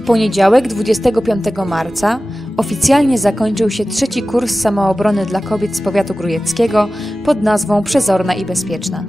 W poniedziałek 25 marca oficjalnie zakończył się trzeci kurs samoobrony dla kobiet z powiatu grujeckiego pod nazwą Przezorna i Bezpieczna.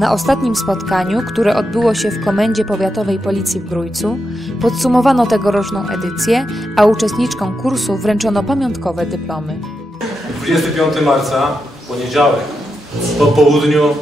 Na ostatnim spotkaniu, które odbyło się w Komendzie Powiatowej Policji w Grójcu, podsumowano tegoroczną edycję, a uczestniczkom kursu wręczono pamiątkowe dyplomy. 25 marca, poniedziałek, po południu,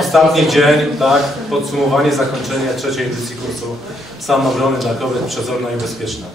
ostatni dzień, tak, podsumowanie, zakończenie trzeciej edycji kursu Samoobrony dla kobiet przezorna i bezpieczna.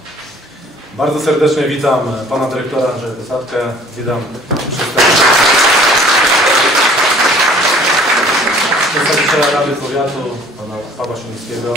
Bardzo serdecznie witam Pana Dyrektora Andrzeja Posadkę, witam przedstawiciela przedstawiciela Rady Powiatu, Pana Pawła Siemińskiego,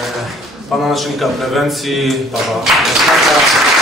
e, Pana Naczelnika Prewencji, Pawła Posadka,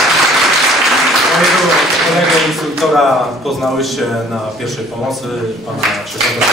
Mojego instruktora poznałyście na pierwszej pomocy, pana Krzysztofa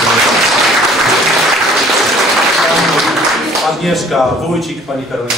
Agnieszka Wójcik, pani Karolina.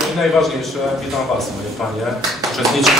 No i najważniejsze, witam Was, moje panie, uczestniczki.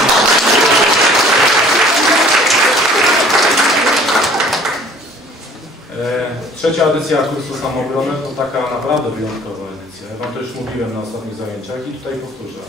E, Trzecia edycja kursu samoobrony to taka naprawdę wyjątkowa edycja. Ja Wam to już mówiłem na ostatnich zajęciach i tutaj powtórzę,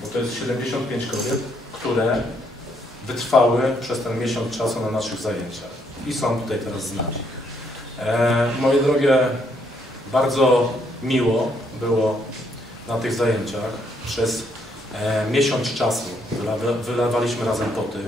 bo to jest 75 kobiet, które wytrwały przez ten miesiąc czasu na naszych zajęciach i są tutaj teraz z nami. E, moje drogie, bardzo miło było na tych zajęciach. Przez e, miesiąc czasu wylewa, wylewaliśmy razem poty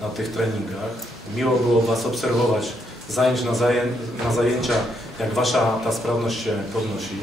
na tych treningach. Miło było Was obserwować zajęć na, zaję na zajęcia, jak Wasza ta sprawność się podnosi.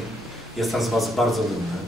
Jestem z Was bardzo dumny.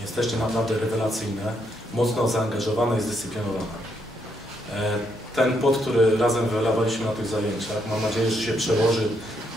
Jesteście naprawdę rewelacyjne, mocno zaangażowane i zdyscyplinowane. E, Ten pot, który razem wylewaliśmy na tych zajęciach, mam nadzieję, że się przełoży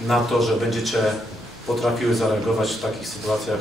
na to, że będziecie potrafiły zareagować w takich sytuacjach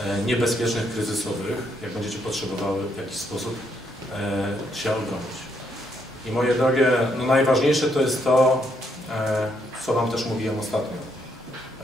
e, niebezpiecznych, kryzysowych, jak będziecie potrzebowały w jakiś sposób e, się obronić. I moje drogie, no najważniejsze to jest to, co Wam też mówiłem ostatnio,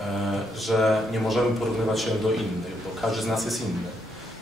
e, że nie możemy porównywać się do innych, bo każdy z nas jest inny.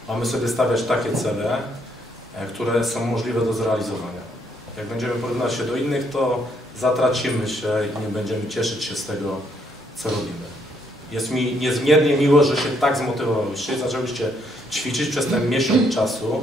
Mamy sobie stawiać takie cele, e, które są możliwe do zrealizowania. Jak będziemy porównywać się do innych, to zatracimy się i nie będziemy cieszyć się z tego, co robimy. Jest mi niezmiernie miło, że się tak zmotywowałyście i zaczęłyście ćwiczyć przez ten miesiąc czasu.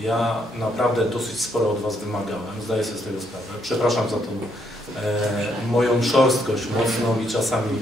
Ja naprawdę dosyć sporo od Was wymagałem, zdaję sobie z tego sprawę. Przepraszam za tą e, moją szorstkość mocną i czasami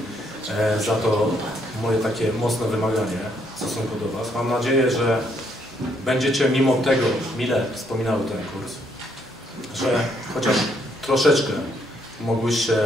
e, za to moje takie mocne wymaganie w stosunku do Was. Mam nadzieję, że będziecie mimo tego mile wspominały ten kurs, że chociaż troszeczkę mogłyście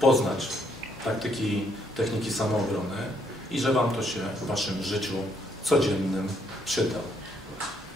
poznać taktyki, techniki samoobrony i że Wam to się w Waszym życiu codziennym przyda.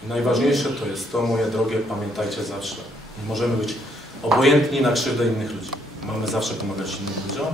I najważniejsze to jest to, moje drogie, pamiętajcie zawsze. Nie możemy być obojętni na krzywdę innych ludzi. Mamy zawsze pomagać innym ludziom,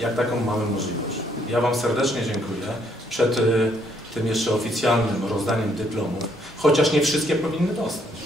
jak taką mamy możliwość. Ja Wam serdecznie dziękuję przed y, tym jeszcze oficjalnym rozdaniem dyplomów, chociaż nie wszystkie powinny dostać.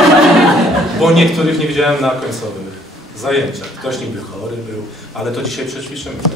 Bo niektórych nie widziałem na końcowych zajęciach. Ktoś niby chory był, ale to dzisiaj przećwiczymy.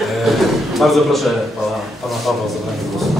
E, bardzo proszę pana, pana Pawła o zabranie głosu.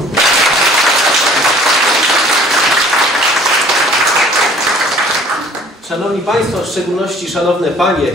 Szanowni Państwo, w szczególności Szanowne Panie,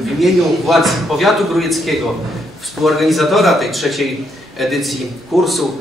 w imieniu władz powiatu grujeckiego, współorganizatora tej trzeciej edycji kursu,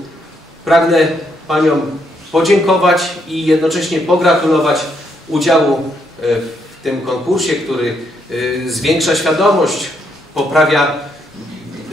pragnę Paniom podziękować i jednocześnie pogratulować udziału e, w tym konkursie, który e, zwiększa świadomość, poprawia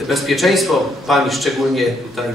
bezpieczeństwo Pani, szczególnie tutaj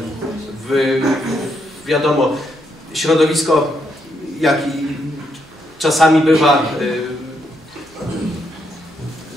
w, wiadomo, środowisko, jak i czasami bywa y,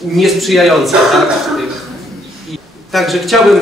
niesprzyjająca. Tak? I, także chciałbym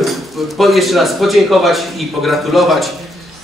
jeszcze raz podziękować i pogratulować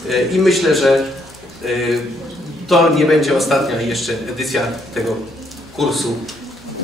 y, i myślę, że y, to nie będzie ostatnia jeszcze edycja tego kursu.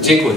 Dziękuję.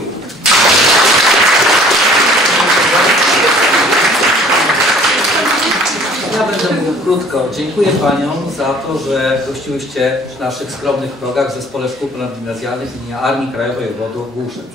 Ja będę mówił krótko. Dziękuję Paniom za to, że gościłyście w naszych skromnych progach w Zespole Szkół Ponadgimnazjalnych imienia Armii Krajowej Obwodu Głuszec.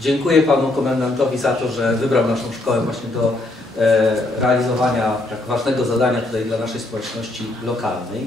Dziękuję Panu Komendantowi za to, że wybrał naszą szkołę właśnie do e, realizowania tak ważnego zadania tutaj dla naszej społeczności lokalnej.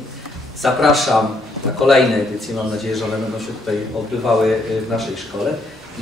Zapraszam na kolejne edycje. Mam nadzieję, że one będą się tutaj odbywały y, w naszej szkole.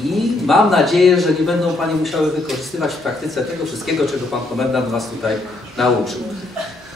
I mam nadzieję, że nie będą Panie musiały wykorzystywać w praktyce tego wszystkiego, czego Pan Komendant Was tutaj nauczył.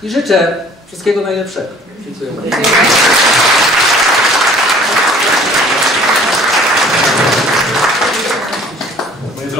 I życzę wszystkiego najlepszego. Dziękuję bardzo.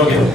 Moje drogie,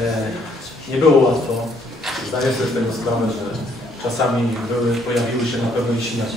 e, nie było łatwo. Zdaję sobie z tego sprawę, że czasami były, pojawiły się na pewno i sinaki.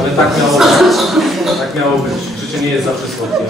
Ale tak miało być. Tak miało być. Życie nie jest zawsze słodkie.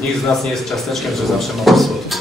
Nikt z nas nie jest ciasteczkiem, że zawsze ma być słodkie.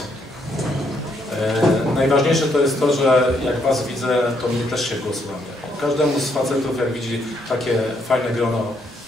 E, najważniejsze to jest to, że jak Was widzę, to mnie też się głos łamie. Każdemu z facetów, jak widzi takie fajne grono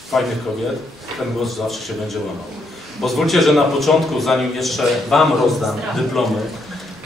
fajnych kobiet, ten głos zawsze się będzie łamał. Pozwólcie, że na początku, zanim jeszcze Wam rozdam dyplomy,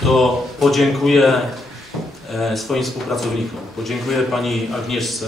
to podziękuję e, swoim współpracownikom. Podziękuję Pani Agnieszce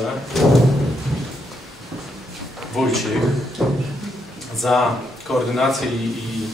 Wójcik za koordynację i,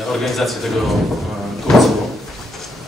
e, organizację tego e, kursu.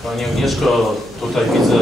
Pani Agnieszko, tutaj widzę,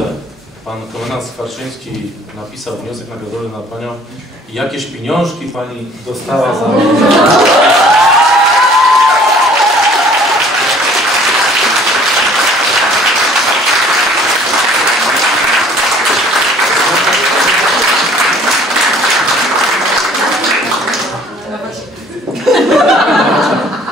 Pan komendant Skwarczyński napisał wniosek nagrodowy na Panią jakieś pieniążki Pani dostała za...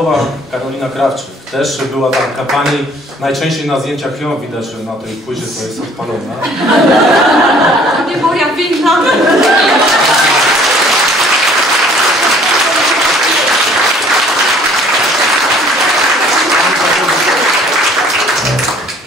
Sztabowa Karolina Krawczyk też była taka pani, najczęściej na zdjęciach ją widać że na tej płycie, to jest odpalona. Nie moja wina.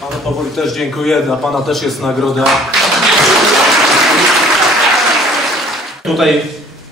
Panu powoli też dziękuję, dla Pana też jest nagroda. Tutaj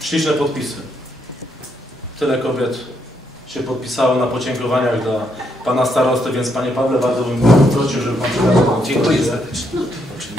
śliczne podpisy. Tyle kobiet się podpisało na podziękowaniach dla Pana starosty, więc Panie Pawle, bardzo bym prosił, żeby Pan przekazał Dziękuję serdecznie.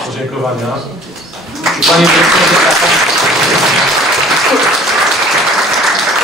podziękowania. I Panie Dyrektorze, dla Pana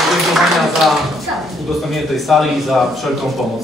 podziękowania za udostępnienie tej sali i za wszelką pomoc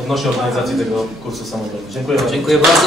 odnośnie organizacji tego kursu samochodu. Dziękuję bardzo. Dziękuję bardzo.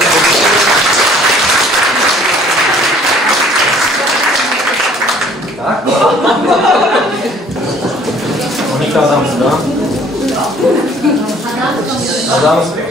Adamska.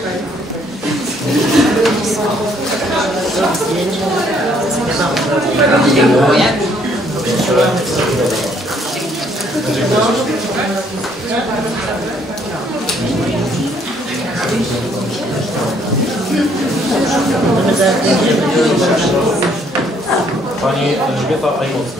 Pani Elżbieta Ajmowska.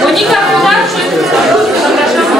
Monika Kolarczyk, zapraszam.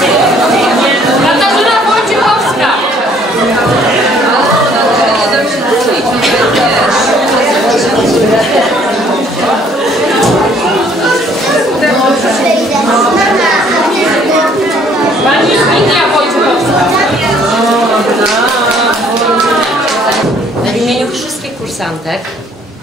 Thank you.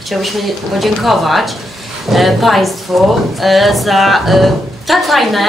Chciałyśmy podziękować e, Państwu e, za e, tak fajne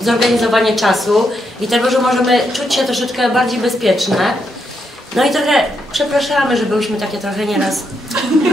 zorganizowanie czasu i tego, że możemy czuć się troszeczkę bardziej bezpieczne. No i trochę przepraszamy, że byłyśmy takie trochę nieraz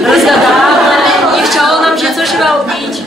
rozgadane, nie chciało nam się coś robić,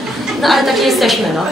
no ale takie jesteśmy, no.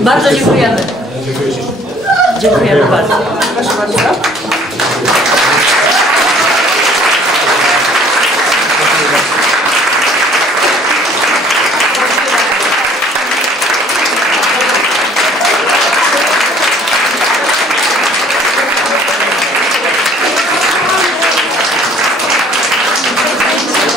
Bardzo dziękujemy. Dziękuję Ci. Dziękujemy bardzo.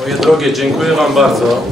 Moje drogie, dziękuję Wam bardzo.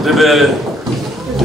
Gdyby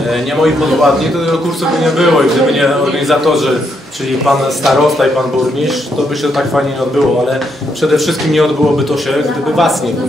e, nie moi podwładni, to tego kursu by nie było i gdyby nie organizatorzy, czyli Pan Starosta i Pan Burmistrz, to by się tak fajnie nie odbyło, ale przede wszystkim nie odbyłoby to się, gdyby Was nie było.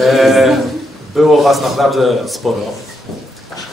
E, było Was naprawdę sporo.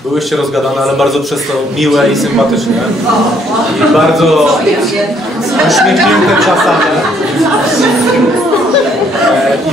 Byłyście rozgadane, ale bardzo przez to miłe i sympatyczne. I bardzo uśmiechnięte czasami.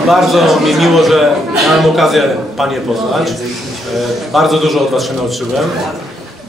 Bardzo mi miło, że miałem okazję Panie poznać. E, Bardzo dużo od Was się nauczyłem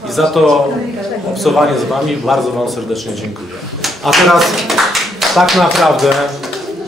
i za to obcowanie z Wami bardzo Wam serdecznie dziękuję. A teraz tak naprawdę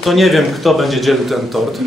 to nie wiem, kto będzie dzielił ten tort,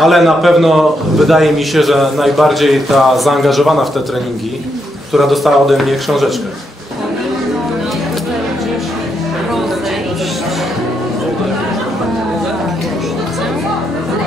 ale na pewno wydaje mi się, że najbardziej ta zaangażowana w te treningi, która dostała ode mnie książeczkę. Tak,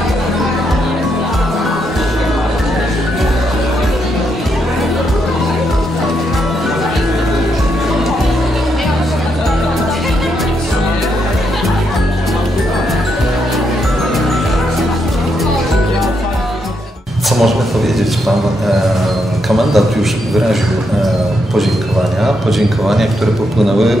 popłynęły mm,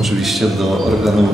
oczywiście do organu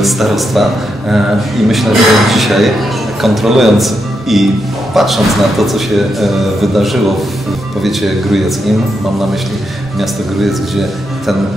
e, starostwa e, i myślę, że dzisiaj kontrolując i patrząc na to, co się e, wydarzyło w, powiecie grujeckim, mam na myśli miasto Grujec, gdzie ten e,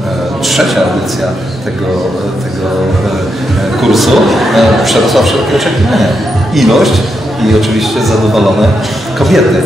trzecia edycja tego, tego e, e, kursu e, przerosła wszelkie oczekiwania. Ilość i oczywiście zadowolone kobiety.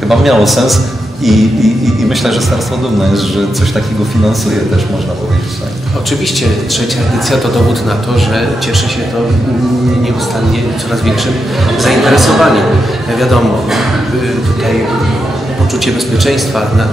Chyba miało sens i, i, i myślę, że Starstwo dumne jest, że coś takiego finansuje też można powiedzieć. Tak? Oczywiście trzecia edycja to dowód na to, że cieszy się to nieustannie coraz większym zainteresowaniem. Wiadomo, y, tutaj poczucie bezpieczeństwa na,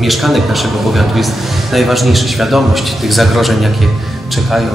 mieszkanek naszego powiatu jest najważniejsza świadomość tych zagrożeń, jakie czekają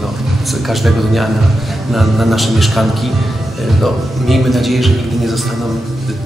no, każdego dnia na, na, na nasze mieszkanki. Y, No, miejmy nadzieję, że nigdy nie zostaną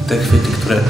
te chwyty, które e,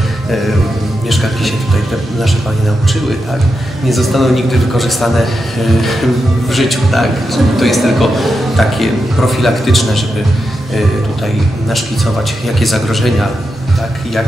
mieszkanki się tutaj, te nasze panie nauczyły, tak? nie zostaną nigdy wykorzystane e, w życiu. Tak? To jest tylko takie profilaktyczne, żeby e, tutaj naszkicować, jakie zagrożenia, tak? jak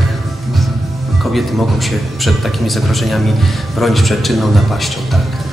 kobiety mogą się przed takimi zagrożeniami bronić przed czynną napaścią. Tak?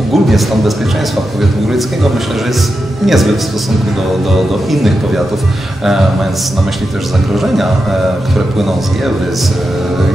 Ogólnie stan bezpieczeństwa powiatu górnickiego myślę, że jest niezły w stosunku do, do, do innych powiatów, e, mając na myśli też zagrożenia, e, które płyną z Giełdy, z e,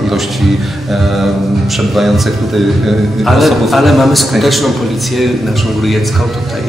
ilości e, przebywających tutaj e, Ale, osób. ale mamy skuteczną policję, naszą grujecką, tutaj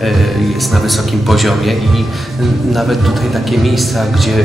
e, jest na wysokim poziomie i nawet tutaj takie miejsca, gdzie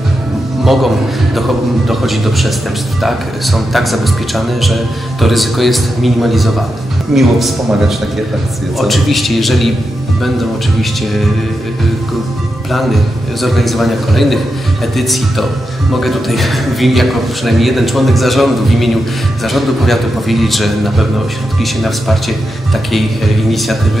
mogą docho- dochodzić do przestępstw, tak, są tak zabezpieczane, że to ryzyko jest minimalizowane. Miło wspomagać takie akcje. co? Oczywiście, jeżeli będą oczywiście y, y, plany zorganizowania kolejnych edycji, to mogę tutaj jako przynajmniej jeden członek zarządu w imieniu zarządu powiatu powiedzieć, że na pewno środki się na wsparcie takiej e, inicjatywy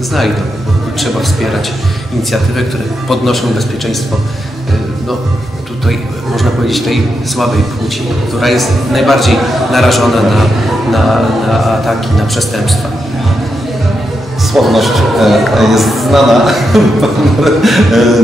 znajdą. Trzeba wspierać inicjatywy, które podnoszą bezpieczeństwo e, no, tutaj można powiedzieć tej słabej płci, która jest najbardziej narażona na, na, na ataki, na przestępstwa. Słowność e, jest znana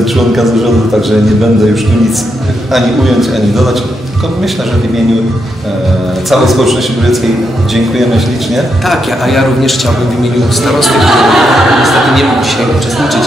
e, członka zarządu, także nie będę już tu nic ani ująć, ani dodać, tylko myślę, że w imieniu e, całej społeczności górnickiej dziękujemy ślicznie. Tak, a ja również chciałbym w imieniu starosty, który niestety nie mógł dzisiaj uczestniczyć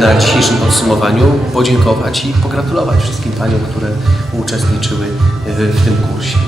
na dzisiejszym podsumowaniu, podziękować i pogratulować wszystkim paniom, które uczestniczyły w tym kursie.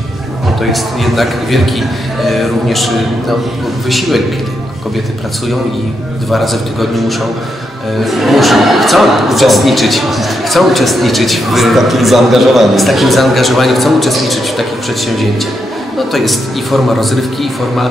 Bo to jest jednak wielki e, również e, no, wysiłek, kiedy kobiety pracują i dwa razy w tygodniu muszą, e, muszą chcą uczestniczyć, chcą uczestniczyć w, Z takim zaangażowaniem. z takim zaangażowaniem chcą uczestniczyć w takich przedsięwzięciach. No to jest i forma rozrywki, i forma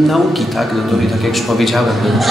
nauki, tak? No to tak jak już powiedziałem, no,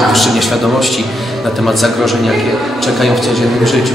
podwyższenie świadomości na temat zagrożeń, jakie czekają w codziennym życiu.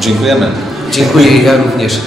Dziękujemy. Dziękuję ja również.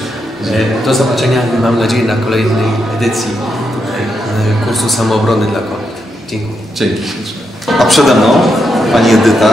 E, Do zobaczenia i mam nadzieję na kolejnej edycji e, kursu samoobrony dla kobiet. Dziękuję. Dzięki. A przede mną pani Edyta,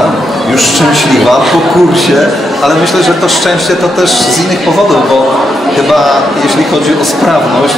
już szczęśliwa po kursie, ale myślę, że to szczęście to też z innych powodów, bo chyba jeśli chodzi o sprawność,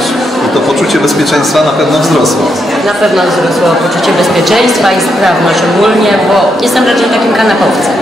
to poczucie bezpieczeństwa na pewno wzrosło. Na pewno wzrosło poczucie bezpieczeństwa i sprawność ogólnie, bo jestem raczej takim kanapowcem.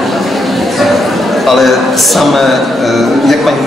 Ale same, e, jak pani,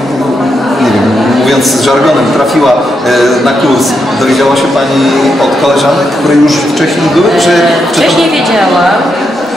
nie wiem, mówiąc z żargonem, trafiła e, na kurs, dowiedziała się pani od koleżanek, które już wcześniej były? Czy, czy to... Wcześniej wiedziałam,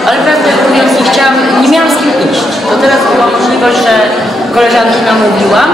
ale prawdę mówiąc nie chciałam, nie miałam z kim iść. To teraz była możliwość, że koleżanki namówiłam,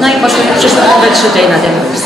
no i poszły, przyszły we trzy tutaj na ten kurs.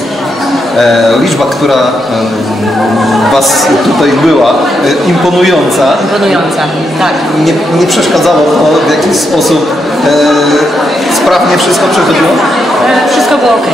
E, liczba, która e, Was tutaj była, e, imponująca, Imponująca, tak. nie, nie przeszkadzało to w jakiś sposób e, sprawnie wszystko przechodziło? E, Wszystko było ok.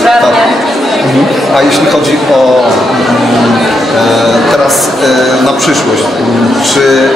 Sprawnie. Mhm. A jeśli chodzi o mm, e, teraz e, na przyszłość, mm, czy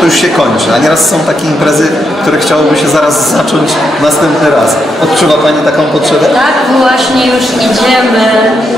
to już się kończy, a nieraz są takie imprezy, które chciałoby się zaraz zacząć następny raz. Odczuwa Pani taką potrzebę? Tak, właśnie już idziemy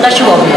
na siłownię.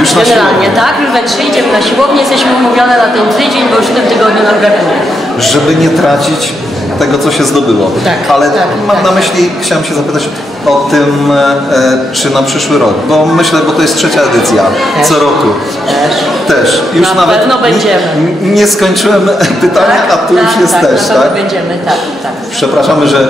Już na Generalnie, siłownię. tak, już we trzy idziemy na siłownię, jesteśmy umówione na ten tydzień, bo już w tym tygodniu nam brakuje. żeby nie tracić tego, co się zdobyło. Tak, Ale tak, mam tak. na myśli, chciałem się zapytać o tym, e, czy na przyszły rok, bo myślę, bo to jest trzecia edycja, Też. co roku. Też. Też. Już Na nawet pewno będziemy. Nie, nie skończyłem pytania, a tu już jest tak, też, na pewno tak? będziemy, tak, tak. Przepraszamy, że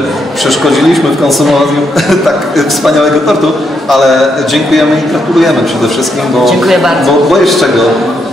przeszkodziliśmy w konsumowaniu tak wspaniałego tortu, ale dziękujemy i gratulujemy przede wszystkim, bo, Dziękuję bardzo. bo, bo jest czego.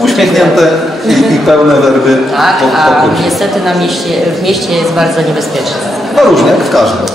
Uśmiechnięte i, i pełne werby Tak, po, po a niestety na mieście, w mieście jest bardzo niebezpieczne. No różnie, jak w każdym.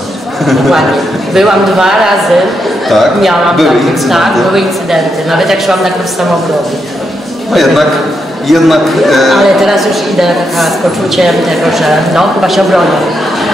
Dokładnie. Byłam dwa razy. Tak? Miałam Były takie- incydenty? Tak, były incydenty. Nawet jak szłam na kurs samoobrowy. No jednak, jednak e, Ale teraz już idę taka z poczuciem tego, że no chyba się obronię.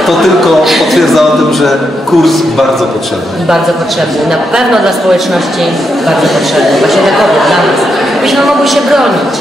to tylko potwierdza o tym, że kurs bardzo potrzebny. Bardzo potrzebny. Na pewno dla społeczności bardzo potrzebny. Właśnie dla kobiet, dla nas. Byśmy mogły się bronić.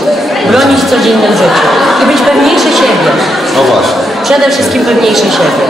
Bronić w codziennym życiu. I być pewniejszy siebie. No właśnie. Przede wszystkim pewniejszy siebie.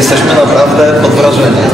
Jesteśmy naprawdę pod wrażeniem.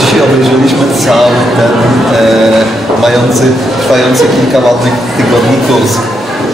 Dzisiaj obejrzeliśmy cały ten e, mający, trwający kilka ładnych tygodni kurs.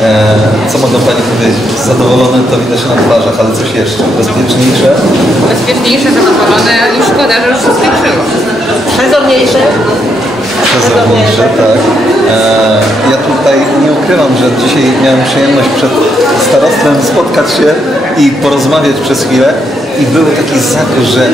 E, co mogą Pani powiedzieć? Zadowolone to widać na twarzach, ale coś jeszcze? Bezpieczniejsze? Bezpieczniejsze, zadowolone i szkoda, że już się skończyło. Przezorniejsze, tak. E, ja tutaj nie ukrywam, że dzisiaj miałem przyjemność przed starostwem spotkać się i porozmawiać przez chwilę i był taki zakres, że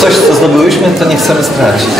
coś, co zdobyłyśmy, to nie chcemy stracić.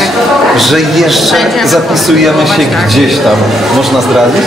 Że jeszcze zapisujemy się tak. gdzieś tam. Można zdradzić?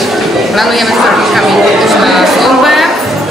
Planujemy z prawnikami iść na służbę,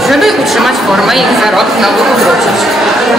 żeby utrzymać formę i za rok znowu tu wrócić.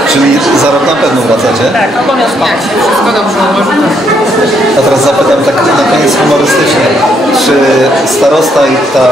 Czyli za rok na pewno wracacie? Tak, obowiązkowo. Jak się wszystko dobrze ułoży, to A teraz zapytam tak na koniec humorystycznie. Czy starosta i ta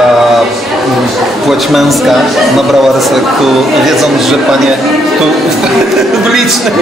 mm, płeć męska nabrała respektu, wiedząc, że panie tu w licznych...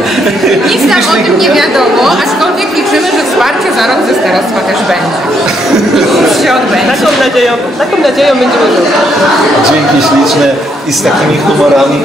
nic nam o tym nie wiadomo, aczkolwiek liczymy, że wsparcie za rok ze starostwa też będzie. Się odbędzie. Taką nadzieją, taką nadzieją będziemy żyć. Dzięki śliczne i z takimi humorami.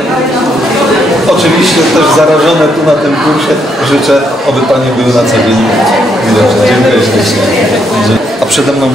Oczywiście też zarażone tu na tym kursie życzę, aby Panie były na co dzień widoczne. Dziękuję ślicznie. A przede mną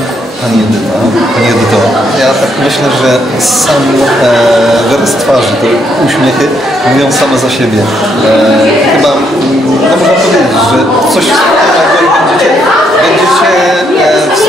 Pani Edyta. Pani Edyto, ja tak myślę, że sam e, wyraz twarzy, te uśmiechy mówią same za siebie. E, chyba mm, no można powiedzieć, że coś wspólnego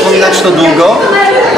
wspominać to długo,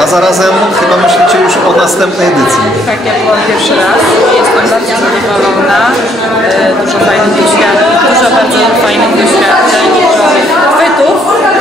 a zarazem chyba myślicie już o następnej edycji. Tak, ja byłam pierwszy raz. Jestem bardzo zadowolona. E, Dużo fajnych doświadczeń, dużo bardzo fajnych doświadczeń,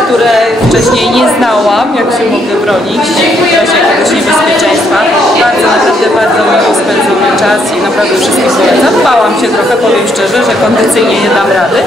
które wcześniej nie znałam, jak się mogę bronić w razie jakiegoś niebezpieczeństwa. Bardzo, naprawdę bardzo miło spędzony czas i naprawdę wszystkim polecam. Bałam się trochę, powiem szczerze, że kondycyjnie nie dam rady,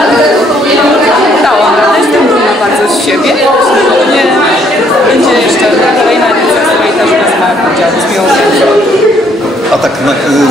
ale dałam radę, jestem dumna bardzo z siebie. Szczególnie będzie jeszcze kolejna edycja, w której też wezmę udział z miłą chęcią. A tak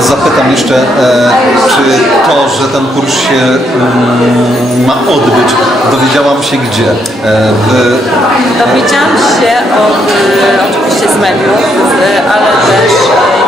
zapytam jeszcze, e, czy to, że ten kurs się mm, ma odbyć, dowiedziałam się gdzie? E, w, Dowiedziałam się od, e, oczywiście z mediów, ale też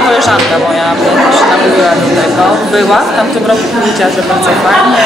koleżanka moja mnie też namówiła do tego. Była w tamtym roku, powiedziała, że bardzo fajnie.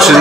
czyli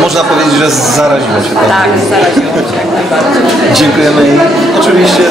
można powiedzieć, że zaraziło się. Tak, zaraziło się jak najbardziej. Dziękujemy i oczywiście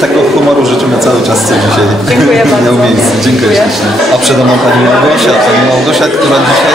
tego humoru życzymy cały czas, co dzisiaj Dziękuję bardzo. miał miejsce. Dziękuję Dziękuję. ślicznie. A przede mną Pani Małgosia, Pani Małgosia, która dzisiaj,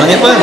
no nie powiem,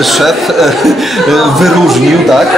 e, szef e, wyróżnił, tak?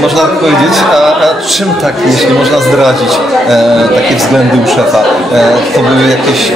Można tak powiedzieć. A, a czym tak, jeśli można zdradzić e, takie względy u szefa? E, to były jakieś e,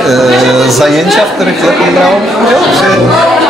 zajęcia, w których lepiej brał udział? Czy...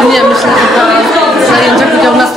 Nie, myślę, że na zajęciach udział na 100%.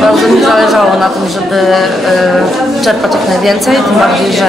Bardzo mi zależało na tym, żeby e, czerpać jak najwięcej, tym bardziej, że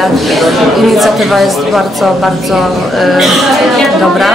inicjatywa jest bardzo, bardzo e, dobra.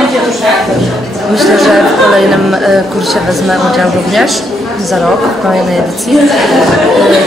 Myślę, że w kolejnym e, kursie wezmę udział również za rok, w kolejnej edycji.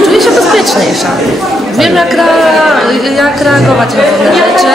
Czuję się bezpieczniejsza. Wiem jak, jak reagować na pewne rzeczy.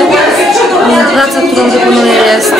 Praca, którą wykonuję jest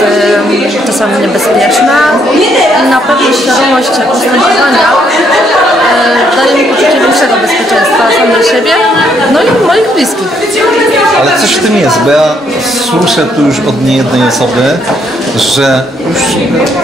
czasami niebezpieczna i na pewno świadomość postępowania daje mi poczucie większego bezpieczeństwa samej siebie, no i moich bliskich. Ale coś w tym jest, bo ja słyszę tu już od niejednej osoby, że już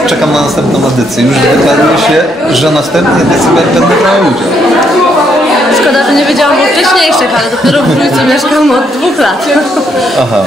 czekam na następną edycję. Już deklaruje się, że następnej edycji będę brał udział. Szkoda, że nie wiedziałam o wcześniejszych, ale dopiero w trójce mieszkam od dwóch lat. Aha,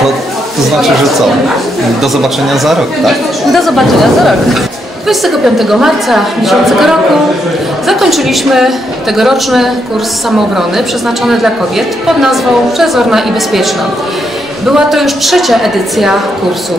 to, to znaczy, że co? Do zobaczenia za rok, tak? Do zobaczenia za rok. 25 marca bieżącego roku zakończyliśmy tegoroczny kurs samoobrony przeznaczony dla kobiet pod nazwą Przezorna i Bezpieczna. Była to już trzecia edycja kursu.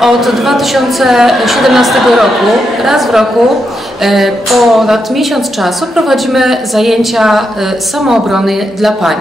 Od 2017 roku, raz w roku, e, ponad miesiąc czasu prowadzimy zajęcia e, samoobrony dla pań.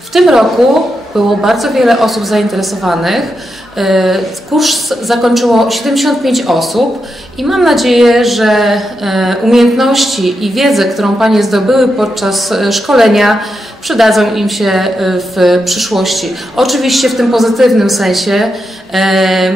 W tym roku było bardzo wiele osób zainteresowanych. E, Kurs zakończyło 75 osób i mam nadzieję, że e, umiejętności i wiedzę, którą Panie zdobyły podczas e, szkolenia, przydadzą im się w przyszłości. Oczywiście w tym pozytywnym sensie.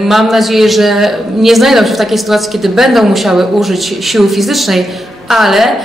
Mam nadzieję, że nie znajdą się w takiej sytuacji, kiedy będą musiały użyć siły fizycznej, ale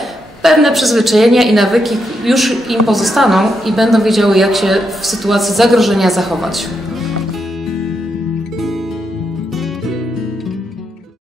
pewne przyzwyczajenia i nawyki już im pozostaną i będą wiedziały, jak się w sytuacji zagrożenia zachować.